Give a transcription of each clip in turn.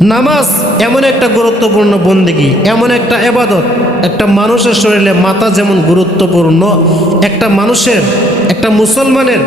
নামাজ এমন একটা গুরুত্বপূর্ণ বন্দিগি, এমন একটা এবাদত। একটা মানুষের শরীরে মাথা যেমন গুরুত্বপূর্ণ, একটা মানুষের, একটা মুসলমানের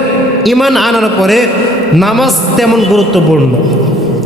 ইমান আনার পরে নামাজ তেমন গুরুত্বপূর্ণ।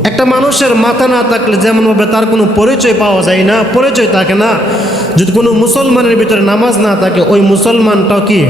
একটা মানুষের মাথা না থাকলে যেমনভাবে তার কোনো পরিচয় পাওয়া যায় না, পরিচয় থাকে না। যদি কোনো মুসলমানের ভিতরে নামাজ না থাকে, ওই মুসলমানটাও কি?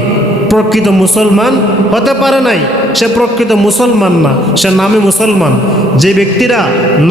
প্রকৃত মুসলমান হতে পারে নাই। সে প্রকৃত মুসলমান না, সে নামে মুসলমান। যে ব্যক্তিরা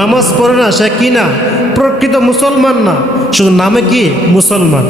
নামাজ পড়ে না, সে কি না? প্রকৃত মুসলমান না, শুধু নামে কি? মুসলমান।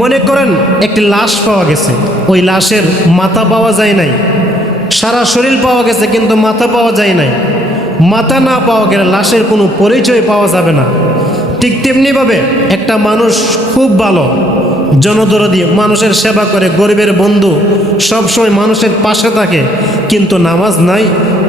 মনে করেন একটি লাশ পাওয়া গেছে, ওই লাশের মাথা পাওয়া যায় নাই। সারা শরীর পাওয়া গেছে, কিন্তু মাথা পাওয়া যায় নাই। মাথা না পাওয়া গেলে লাশের কোনো পরিচয় পাওয়া যাবে না। ঠিক তেমনিভাবে একটা মানুষ খুব ভালো জনদরদি, মানুষের সেবা করে, গরিবের বন্ধু, সবসময় মানুষের পাশে থাকে। কিন্তু নামাজ নাই,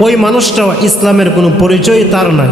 ওই মানুষটাও ইসলামের কোনো পরিচয় তার নাই।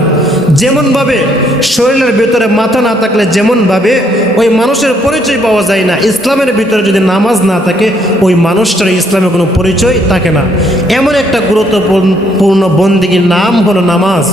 যেমনভাবে শরীরের ভিতরে মাথা না থাকলে যেমনভাবে ওই মানুষের পরিচয় পাওয়া যায় না, ইসলামের ভিতরে যদি নামাজ না থাকে, ওই মানুষটার ইসলামের কোনো পরিচয় থাকে না। এমন একটা গুরুত্বপূর্ণ বন্দিগির নাম হলো নামাজ।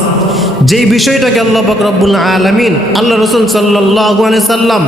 যেই বিষয়টাকে আল্লাহ বকরবুল্লা আলমিন, আল্লাহ রসুল সাল্লাহ সাল্লাম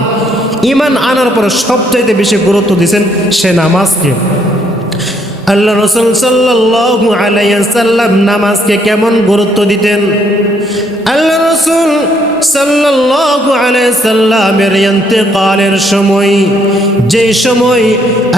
ইমান আনার পরে সবচাইতে বেশি গুরুত্ব দিয়েছেন সে নামাজকে আল্লাহ রসুল সাল্লাল্লাহু আলাইসাল্লাম নামাজকে কেমন গুরুত্ব দিতেন? আল্লাহ রসুল সাল্লাল্লাহু আলাইসাল্লামের ইন্তেকালের সময়, যেই সময়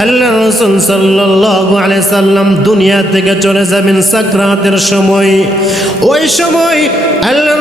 আল্লাহ রসুল সাল্লাল্লাহু আলাইসাল্লাম দুনিয়া থেকে চলে যাবেন সাকরাতের সময়, ওই সময় আল্লাহ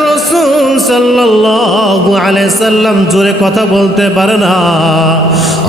রসুল আলাইসাল্লাম জোরে কথা বলতে পারে না।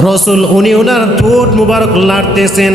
রসুল উনি ওনার ঠোঁট মুবারক লাড়তেছেন।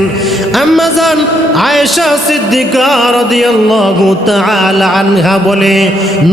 আম্মাজান আয়েশা সিদ্দিকা রাদিয়াল্লাহু তাআলা আনহা বলে,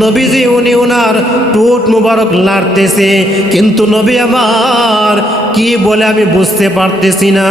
নবীজি উনি ওনার ঠোঁট মুবারক লাড়তেছে, কিন্তু নবী আমার কি বলে আমি বুঝতে পারতেছি না।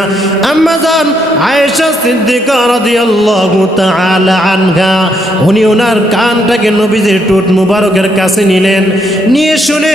আম্মাজান আয়েশা সিদ্দিকা রাদিয়াল্লাহু তাআলা আনহা, উনি ওনার কানটাকে নবীজির ঠোঁট মুবারকের কাছে নিলেন। নিয়ে শুনে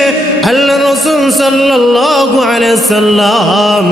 আল্লাহ রসুল সাল্লাল্লাহু আলাইহি সাল্লাম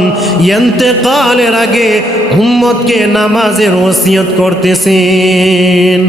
ইন্তেকালের আগে উম্মতকে নামাজের ওসিয়ত করতেছেন।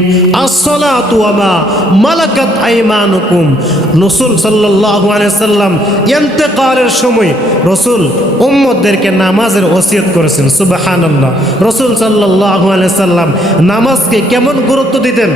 আসসালাতু ওয়া মালাকাত আইমানুকুম। রাসূল সাল্লাল্লাহু আলাইহি সাল্লাম ইন্তেকালের সময় রাসূল উম্মতদেরকে নামাজের ওসিয়ত করেছেন, সুবহানাল্লাহ। রাসূল আলাইহি সাল্লাম নামাজকে কেমন গুরুত্ব দিতেন?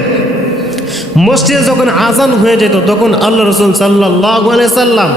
মসজিদে যখন আজান হয়ে যেত, তখন আল্লাহ রসুল সাল্লাহ সাল্লাম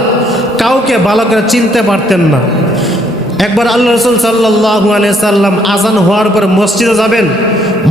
কাউকে ভালো করে চিনতে পারতেন না। একবার আল্লাহ রসুল সাল্লাহ সাল্লাম আজান হওয়ার পর মসজিদে যাবেন।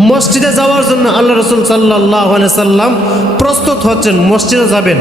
মসজিদে যাওয়ার জন্য আল্লাহ রসুল সাল্লাহ সাল্লাম প্রস্তুত হচ্ছেন, মসজিদে যাবেন।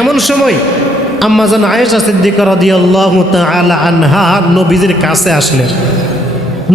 এমন সময় আম্মাজান আয়েশা সিদ্দিকা রাদিয়াল্লাহু তাআলা আনহা নবীজির কাছে আসলেন।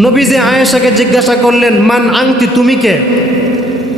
নবীজি আয়েশাকে জিজ্ঞাসা করলেন, মান আংটি, তুমি কে?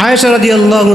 আয়েশা রাদি আল্লাহ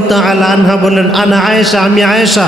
আনহা বললেন, আনা আয়েশা, আমি আয়েশা।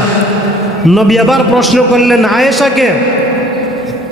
নবী আবার প্রশ্ন করলেন আয়েশাকে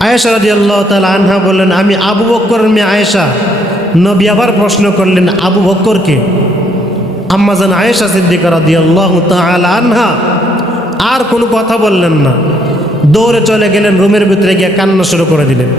আয়েশা রাদি আল্লাহ তালা আনহা বললেন, আমি আবু বক্কর মেয়ে আয়েশা। নবী আবার প্রশ্ন করলেন, আবু বক্করকে আম্মাজান আয়েশা সিদ্দিকা রাদি আল্লাহ আনহা আর কোনো কথা বললেন না। দৌড়ে চলে গেলেন, রুমের ভিতরে গিয়ে কান্না শুরু করে দিলেন।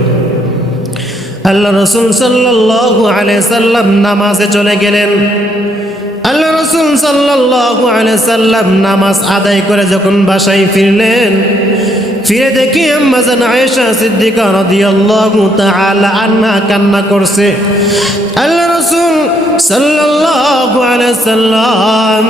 আল্লাহ রসুল সাল্লাহ আলাই সাল্লাম নামাজে চলে গেলেন। আল্লাহ রসুল সাল্লাহ সাল্লাম নামাজ আদায় করে যখন বাসায় ফিরলেন, ফিরে দেখি আম্মাজান আয়েশা সিদ্দিকা রাদিয়াল্লাহু তাআলা আন্না কান্না করছে। আল্লাহ সাল্লাল্লাহু আলাইহি সাল্লাম।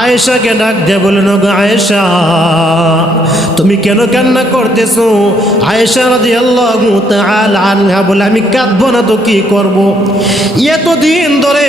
আয়েশাকে ডাক দিয়ে বলেন গো আয়েশা, তুমি কেন কান্না করতেছো? আয়েশা রাদিয়াল্লাহু তাআলা আনহা বলে, আমি কাঁদবো না তো কি করব? এতদিন ধরে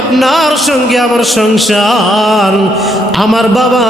আপনার সঙ্গে আমার সংসার, আমার বাবা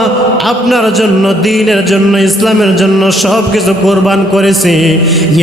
আপনার জন্য, দিনের জন্য, ইসলামের জন্য সব কিছু কোরবান করেছে।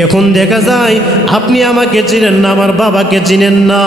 এখন দেখা যায়, আপনি আমাকে চিনেন না, আমার বাবাকে চিনেন না।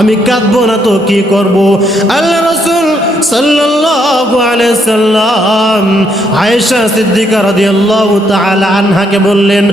আমি কাঁদবো না তো কি করব? আল্লাহ রসুল সাল্লাল্লাহু সাল্লাম আয়েশা সিদ্দিকা রাদিয়াল্লাহু আনহাকে বললেন,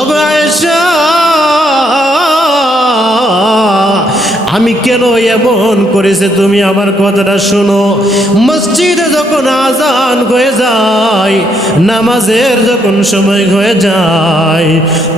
আবু আয়েশা আমি কেন এমন করেছে তুমি আমার কথাটা শোনো? মসজিদে যখন আজান হয়ে যায়, নামাজের যখন সময় হয়ে যায়,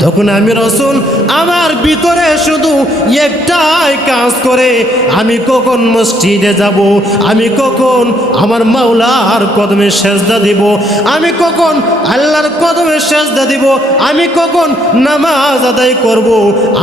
তখন আমি রসুন আমার ভিতরে শুধু একটাই কাজ করে, আমি কখন মসজিদে যাব? আমি কখন আমার মাওলার কদমে সেজদা দিব? আমি কখন আল্লাহর কদমে সেজদা দিব? আমি কখন নামাজ আদায় করব?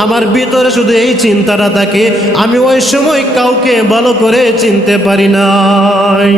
আমার ভিতরে শুধু এই চিন্তাটা থাকে আমি ওই সময় কাউকে ভালো করে চিনতে পারি নাই।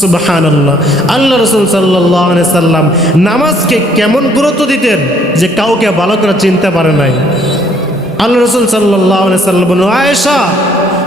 সুবহান আল্লাহ আল্লাহ রসুল সাল্লাহ সাল্লাম নামাজকে কেমন গুরুত্ব দিতেন যে কাউকে ভালো করে চিনতে পারে নাই? আল্লাহ রসুল সাল্লাহ সাল্লাম আয়েশা,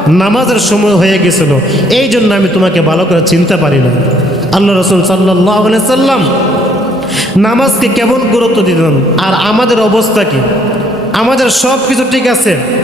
নামাজের সময় হয়ে গেছিল এই জন্য আমি তোমাকে ভালো করে চিনতে পারি না আল্লাহ রসুল সাল্লাহ সাল্লাম নামাজকে কেমন গুরুত্ব দিতেন? আর আমাদের অবস্থা কি? আমাদের সব কিছু ঠিক আছে?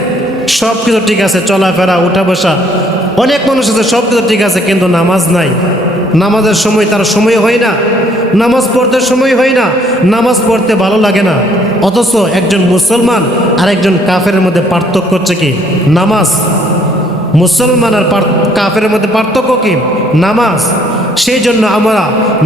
সব কিছু ঠিক আছে, চলাফেরা উঠা বসা অনেক মানুষ আছে সব কিছু ঠিক আছে, কিন্তু নামাজ নাই। নামাজের সময় তার সময় হয় না। নামাজ পড়তে সময় হয় না। নামাজ পড়তে ভালো লাগে না। অথচ একজন মুসলমান আর একজন কাফের মধ্যে পার্থক্য হচ্ছে কি? নামাজ। মুসলমান আর কাফের মধ্যে পার্থক্য কি? নামাজ। সেই জন্য আমরা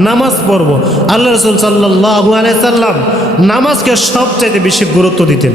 নামাজ পড়ব। আল্লাহ রসুল সাল্লাহ সাল্লাম নামাজকে সবচাইতে বেশি গুরুত্ব দিতেন।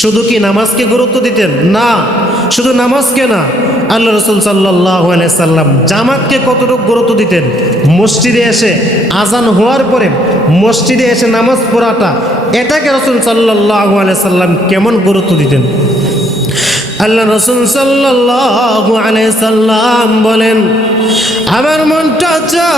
শুধু কি নামাজকে গুরুত্ব দিতেন? না, শুধু নামাজকে না। আল্লাহ রসুল সাল্লাহ সাল্লাম জামাতকে কতটুকু গুরুত্ব দিতেন? মসজিদে এসে আজান হওয়ার পরে মসজিদে এসে নামাজ পড়াটা, এটাকে রসুল সাল্লাহ সাল্লাম কেমন গুরুত্ব দিতেন? আল্লাহ রসুল সাল্লাল্লাহু আলাইহি সাল্লাম বলেন, আমার মনটা চায়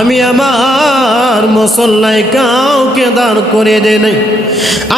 আমি আমার মুসল্লায় কাউকে দাঁড় করে দে নাই।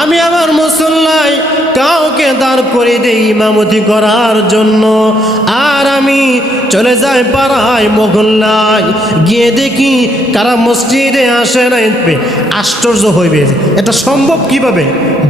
আমি আমার মুসল্লায় কাউকে দাঁড় করে দেই ইমামতি করার জন্য। আর আমি চলে যাই পাড়ায় মহল্লায়। গিয়ে দেখি কারা মসজিদে আসে নাই। আশ্চর্য হইবে। এটা সম্ভব কীভাবে?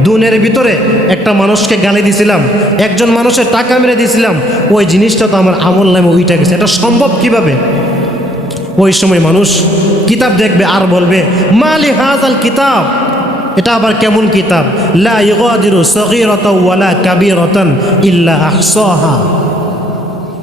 দুনের ভিতরে একটা মানুষকে গালি দিছিলাম, একজন মানুষের টাকা মেরে দিয়েছিলাম ওই জিনিসটা তো আমার আমল নামে ওইটা গেছে। এটা সম্ভব কীভাবে? ওই সময় মানুষ কিতাব দেখবে আর বলবে, মালি হাজাল কিতাব? এটা আবার কেমন কিতাব? লা ইগাদিরু সগীরাতাও ওয়ালা কাবীরাতান ইল্লা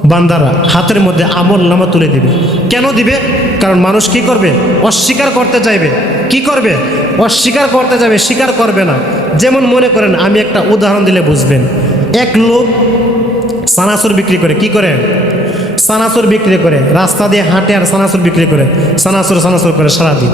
বান্দারা হাতের মধ্যে আমল নামা তুলে দিবে। কেন দিবে? কারণ মানুষ কি করবে? অস্বীকার করতে চাইবে। কি করবে? অস্বীকার করতে যাবে স্বীকার করবে না। যেমন মনে করেন, আমি একটা উদাহরণ দিলে বুঝবেন। এক লোক সানাসুর বিক্রি করে, কি করে? সানাসুর বিক্রি করে, রাস্তা দিয়ে হাঁটে আর সানাসুর বিক্রি করে, সানাসুর সানাসুর করে সারাদিন।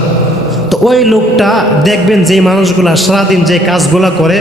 তো ওই লোকটা দেখবেন যেই মানুষগুলা সারাদিন যে কাজগুলো করে,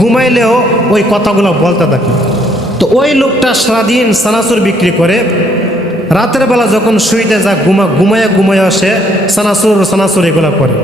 ঘুমাইলেও ওই কথাগুলো বলতে থাকে। তো ওই লোকটা সারাদিন সানাসুর বিক্রি করে, রাতের বেলা যখন শুইতে যা ঘুমা, ঘুমাইয়া ঘুমাইয়া সে সানাসুর সানাসুর এগুলো করে।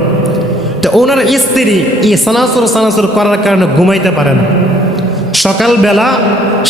তো ওনার স্ত্রী এই সানাসুর সানাসুর করার কারণে ঘুমাইতে পারে না। সকালবেলা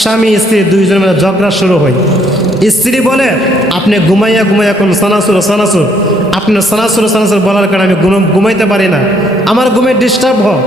স্বামী, স্ত্রী দুইজনের মধ্যে ঝগড়া শুরু হয়। স্ত্রী বলে, আপনি ঘুমাইয়া ঘুমাইয়া কোন সানাসুর সানাসুর। আপনার সানাসুর সানাসুর বলার কারণে আমি ঘুম- ঘুমাইতে পারি না। আমার ঘুমে ডিস্টার্ব হ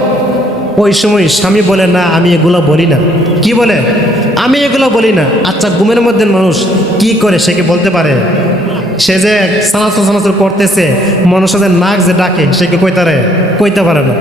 ওই সময় স্বামী বলে, না, আমি এগুলো বলি না। কি বলে? আমি এগুলো বলি না। আচ্ছা ঘুমের মধ্যে মানুষ কি করে সে কি বলতে পারে? সে যে সানাসুর সানাসুর করতেছে মানুষের যে নাক যে ডাকে, সে কি কইতে পারে? কইতে পারে না।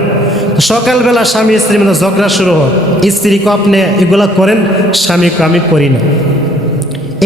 সকালবেলা স্বামী স্ত্রীর মধ্যে ঝগড়া শুরু হয়। স্ত্রীকে আপনি এগুলা করেন? স্বামীকে আমি করি না।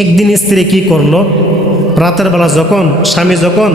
একদিন স্ত্রী কি করল? রাতের বেলা যখন, স্বামী যখন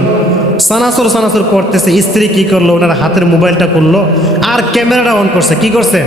সানাসর সানাসর করতেছে, স্ত্রী কি করল? ওনার হাতের মোবাইলটা করল আর ক্যামেরাটা অন করছে। কি করছে?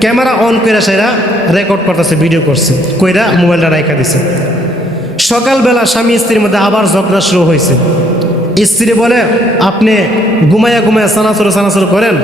ক্যামেরা অন করে সেরা রেকর্ড করতেছে ভিডিও করছে। কইরা মোবাইলটা রাইখা দিছে। সকালবেলা স্বামী স্ত্রীর মধ্যে আবার ঝগড়া শুরু হয়েছে স্ত্রী বলে, আপনি ঘুমাইয়া ঘুমাইয়া সানাসুর সানাসুর করেন?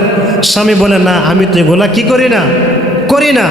স্বামী বলে, না, আমি তো এগুলা কি করি না? করি না।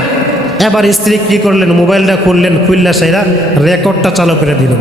এবার স্ত্রী কি করলেন? মোবাইলটা খুললেন, খুললা সেরা রেকর্ডটা চালু করে দিল।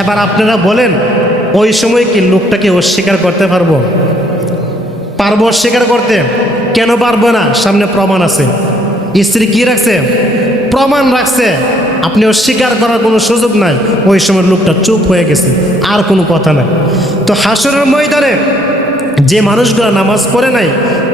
এবার আপনারা বলেন, ওই সময় কি লোকটাকে অস্বীকার করতে পারব? পারব অস্বীকার করতে? কেন পারব না? সামনে প্রমাণ আছে। স্ত্রী কি রাখছে? প্রমাণ রাখছে। আপনি অস্বীকার করার কোনো সুযোগ নাই। ওই সময় লোকটা চুপ হয়ে গেছে, আর কোনো কথা নাই। তো হাসরের ময়দানে যে মানুষগুলো নামাজ পড়ে নাই,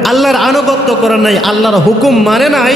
আল্লাহর আনুগত্য করে নাই, আল্লাহর হুকুম মানে নাই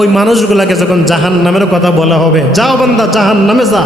ওই মানুষগুলাকে যখন জাহান নামের কথা বলা হবে, যাও বান্দা জাহান নামে যা।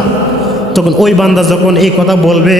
তখন ওই বান্দা যখন এই কথা বলবে,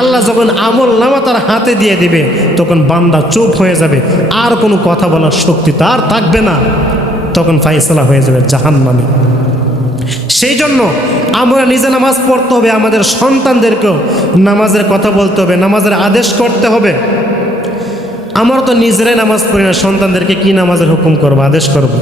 আল্লাহ যখন আমল নামা তার হাতে দিয়ে দিবে, তখন বান্দা চুপ হয়ে যাবে। আর কোনো কথা বলার শক্তি তার থাকবে না। তখন ফাইসলা হয়ে যাবে জাহান নামে সেই জন্য আমরা নিজে নামাজ পড়তে হবে, আমাদের সন্তানদেরকেও নামাজের কথা বলতে হবে, নামাজের আদেশ করতে হবে। আমরা তো নিজেরাই নামাজ পড়ি না, সন্তানদেরকে কি নামাজের হুকুম করব, আদেশ করব।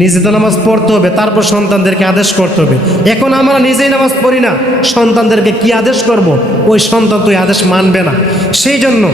নিজে তো নামাজ পড়তে হবে, তারপর সন্তানদেরকে আদেশ করতে হবে। এখন আমরা নিজেই নামাজ পড়ি না, সন্তানদেরকে কি আদেশ করব। ওই সন্তান তুই আদেশ মানবে না। সেই জন্য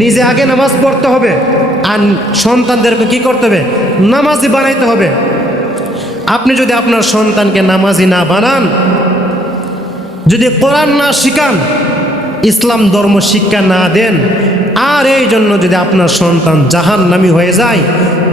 নিজে আগে নামাজ পড়তে হবে, আর সন্তানদেরকে কি করতে হবে? নামাজি বানাইতে হবে। আপনি যদি আপনার সন্তানকে নামাজি না বানান, যদি কোরআন না শিখান, ইসলাম ধর্ম শিক্ষা না দেন, আর এই জন্য যদি আপনার সন্তান জাহান নামি হয়ে যায়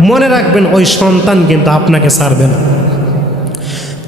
মনে রাখবেন, ওই সন্তান কিন্তু আপনাকে ছাড়বে না।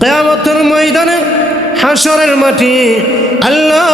কেয়ামতের ময়দানে হাসরের মাটি আল্লাহ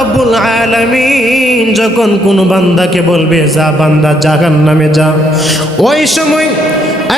রব্বুল আলামিন যখন কোন বান্দাকে বলবে, যা বান্দা জাহান নামে যা। ওই সময়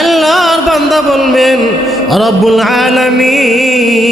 আল্লাহর বান্দা বলবেন, রব্বুল আলামিন,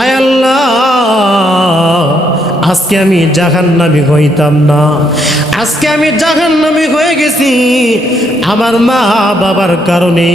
আয় আল্লাহ, আজকে আমি জাহান্নামি হইতাম না। আজকে আমি জাহান্নামি হয়ে গেছি। আমার মা বাবার কারণে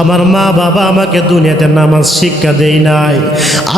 আমার মা বাবা আমাকে দুনিয়াতে নামাজ শিক্ষা দেয় নাই।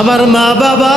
আমার মা বাবা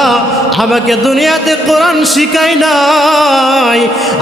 আমাকে দুনিয়াতে কোরআন শিখায় নাই।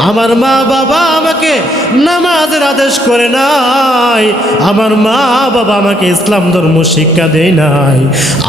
আমার মা বাবা আমাকে নামাজের আদেশ করে নাই। আমার মা বাবা আমাকে ইসলাম ধর্ম শিক্ষা দেয় নাই।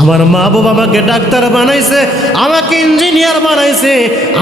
আমার মা বাবা আমাকে ডাক্তার বানাইছে, আমাকে ইঞ্জিনিয়ার বানাইছে,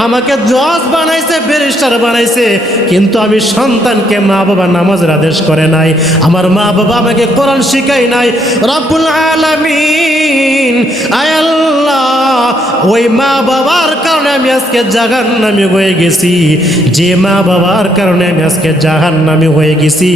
আমাকে জজ বানাইছে, ব্যারিস্টার বানাইছে কিন্তু আমি সন্তানকে মা বাবা নামাজের আদেশ করে নাই। আমার মা বাবা আমাকে কোরআন শিখাই নাই। রব্বুল আলামিন আল্লাহ, ওই মা বাবার কারণে আমি আজকে জাহান নামে হয়ে গেছি। যে মা বাবার কারণে আমি আজকে জাহান নামে হয়ে গেছি।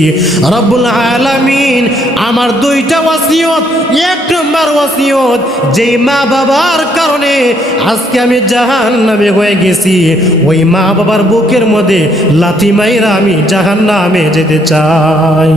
রব্বুল আলামিন, আমার দুইটা ওয়াসিয়ত, এক নম্বর ওয়াসিয়ত যে মা বাবার কারণে আজকে আমি জাহান নামে হয়ে গেছি, ওই মা বাবার বুকের মধ্যে লাথি মাইরা আমি জাহান নামে যেতে চাই।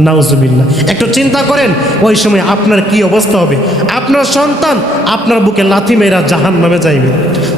নাউজুবিল্লাহ। একটু চিন্তা করেন, ওই সময় আপনার কি অবস্থা হবে? আপনার সন্তান আপনার বুকে লাথি মেয়েরা জাহান নামে যাইবে।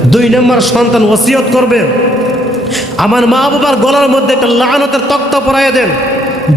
দুই নম্বর সন্তান ওসিয়ত করবে। আমার মা বাবার গলার মধ্যে একটা লানতের তক্ত পরাইয়া দেন।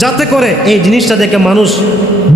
যাতে করে এই জিনিসটা দেখে মানুষ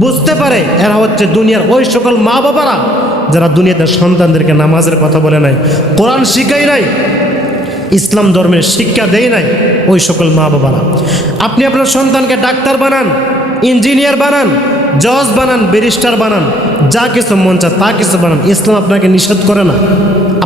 বুঝতে পারে। এরা হচ্ছে দুনিয়ার ওই সকল মা বাবারা যারা দুনিয়াতে সন্তানদেরকে নামাজের কথা বলে নাই, কোরআন শিখাই নাই, ইসলাম ধর্মের শিক্ষা দেয় নাই ওই সকল মা বাবারা আপনি আপনার সন্তানকে ডাক্তার বানান, ইঞ্জিনিয়ার বানান, জজ বানান, ব্যারিস্টার বানান, যা কিছু মন চায় তা কিছু বানান, ইসলাম আপনাকে নিষেধ করে না।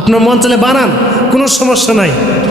আপনার মন বানান কোনো সমস্যা নাই।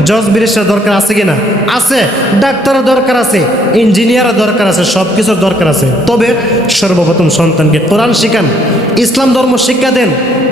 জজ ব্যারিস্টার দরকার আছে কি না আছে। ডাক্তারের দরকার আছে, ইঞ্জিনিয়ারের দরকার আছে সব কিছুর দরকার আছে। তবে সর্বপ্রথম সন্তানকে কোরআন শিখান, ইসলাম ধর্ম শিক্ষা দেন।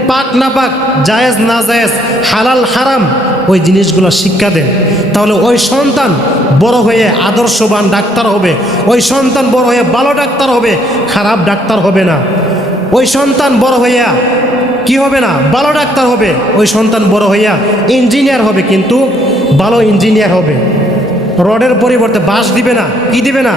পাক না পাক, জায়েজ না জায়েজ, হালাল হারাম, ওই জিনিসগুলো শিক্ষা দেন। তাহলে ওই সন্তান বড় হয়ে আদর্শবান ডাক্তার হবে। ওই সন্তান বড় হয়ে ভালো ডাক্তার হবে, খারাপ ডাক্তার হবে না। ওই সন্তান বড় হইয়া কি হবে না? ভালো ডাক্তার হবে। ওই সন্তান বড় হইয়া ইঞ্জিনিয়ার হবে, কিন্তু ভালো ইঞ্জিনিয়ার হবে। রডের পরিবর্তে বাস দিবে না। কি দিবে না?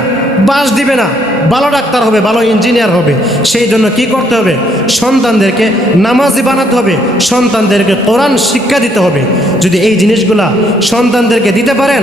বাস দিবে না। ভালো ডাক্তার হবে, ভালো ইঞ্জিনিয়ার হবে। সেই জন্য কি করতে হবে? সন্তানদেরকে নামাজি বানাতে হবে। সন্তানদেরকে কোরআন শিক্ষা দিতে হবে। যদি এই জিনিসগুলা সন্তানদেরকে দিতে পারেন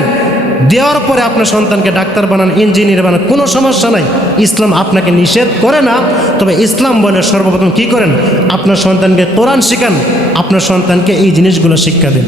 দেওয়ার পরে আপনার সন্তানকে ডাক্তার বানান, ইঞ্জিনিয়ার বানান, কোনো সমস্যা নাই। ইসলাম আপনাকে নিষেধ করে না, তবে ইসলাম বলে সর্বপ্রথম কি করেন? আপনার সন্তানকে কোরআন শিখান, আপনার সন্তানকে এই জিনিসগুলো শিক্ষা দেন।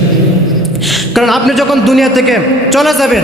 কারণ আপনি যখন দুনিয়া থেকে চলে যাবেন,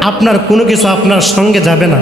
আপনার কোনো কিছু আপনার সঙ্গে যাবে না।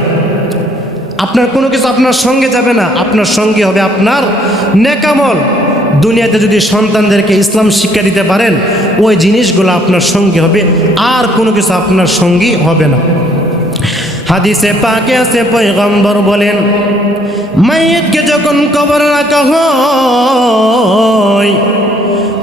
আপনার কোনো কিছু আপনার সঙ্গে যাবে না, আপনার সঙ্গে হবে আপনার নেকামল। দুনিয়াতে যদি সন্তানদেরকে ইসলাম শিক্ষা দিতে পারেন, ওই জিনিসগুলো আপনার সঙ্গী হবে, আর কোনো কিছু আপনার সঙ্গী হবে না। হাদিসে পাকে আছে, পয়গম্বর বলেন, মাইয়তকে যখন কবর রাখা হয়,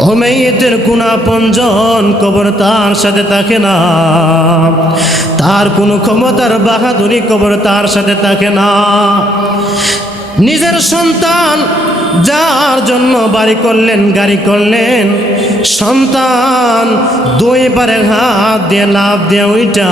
ও মেয়েদের কোনা পঞ্জন কবর তার সাথে থাকে না। তার কোনো ক্ষমতার বাহাদুরি কবর তার সাথে থাকে না। নিজের সন্তান যার জন্য বাড়ি করলেন, গাড়ি করলেন, সন্তান দুই পারের হাত দিয়ে লাভ দিয়ে ওইটা,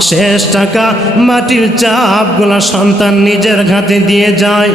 শেষ টাকা মাটির চাপগুলা সন্তান নিজের ঘাতে দিয়ে যায়।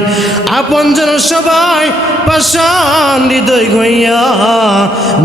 আপন আপনজন সবাই পাশান হৃদয় হইয়া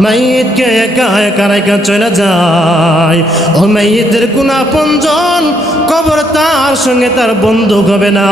মাইতকে একা একা রেখা চলে যায়। ও মাইতের কোন আপনজন কবর তার সঙ্গে তার বন্ধু হবে না।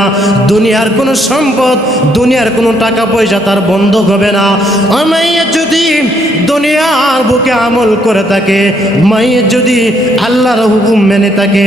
দুনিয়ার কোনো সম্পদ, দুনিয়ার কোনো টাকা পয়সা তার বন্ধ হবে না। মাইয়ের যদি দুনিয়ার বুকে আমল করে থাকে মাইয়ের যদি আল্লাহর হুকুম মেনে থাকে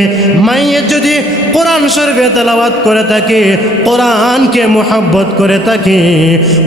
মাইয়ের যদি কোরআন শরীফে তেলাওয়াত করে থাকে, কোরআনকে মোহাব্বত করে থাকে।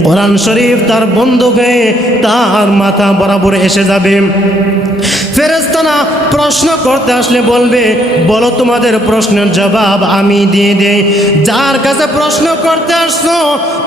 কোরআন শরীফ তার বন্ধুকে তার মাথা বরাবর এসে যাবে। ফেরেস্তানা প্রশ্ন করতে আসলে বলবে, বলো তোমাদের প্রশ্নের জবাব আমি দিয়ে দেই। যার কাছে প্রশ্ন করতে আসছো,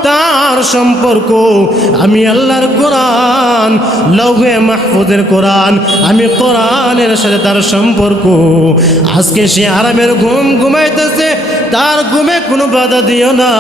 তার সম্পর্ক। আমি আল্লাহর কোরআন, লৌহে মাহফুজের কোরআন, আমি কোরআনের সাথে তার সম্পর্ক। আজকে সে আরামের ঘুম ঘুমাইতেছে, তার ঘুমে কোনো বাধা দিও না।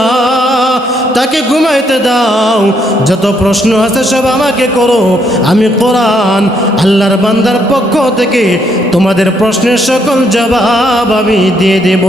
তাকে ঘুমাইতে দাও, যত প্রশ্ন আছে সব আমাকে করো। আমি কোরআন আল্লাহর বান্দার পক্ষ থেকে তোমাদের প্রশ্নের সকল জবাব আমি দিয়ে দেব।